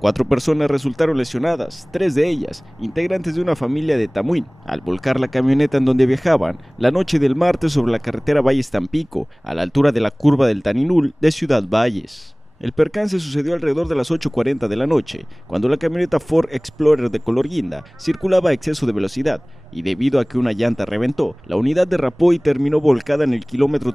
Cuatro personas resultaron lesionadas, tres de ellas integrantes de una familia de Tamuín, al volcar la camioneta en donde viajaban la noche del martes sobre la carretera Valles Tampico, a la altura de la curva del Taninul de Ciudad Valles. El percance sucedió alrededor de las 8.40 de la noche, cuando la camioneta Ford Explorer de color guinda circulaba a exceso de velocidad, y debido a que una llanta reventó, la unidad derrapó y terminó volcada en el kilómetro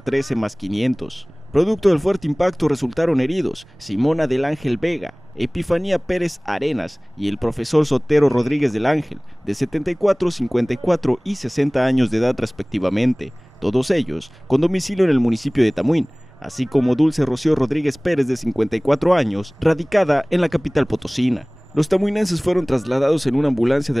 13 más 500. Producto del fuerte impacto resultaron heridos Simona del Ángel Vega, Epifanía Pérez Arenas y el profesor Sotero Rodríguez del Ángel, de 74, 54 y 60 años de edad respectivamente, todos ellos con domicilio en el municipio de Tamuín, así como Dulce Rocío Rodríguez Pérez de 54 años, radicada en la capital potosina. Los tamuinenses fueron trasladados en una ambulancia de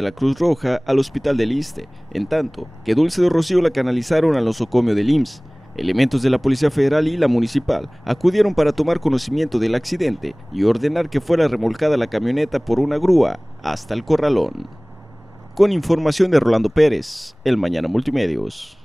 la Cruz Roja al hospital del Iste, en tanto que Dulce de Rocío la canalizaron al nosocomio del IMSS. Elementos de la Policía Federal y la Municipal acudieron para tomar conocimiento del accidente y ordenar que fuera remolcada la camioneta por una grúa hasta el corralón. Con información de Rolando Pérez, El Mañana Multimedios.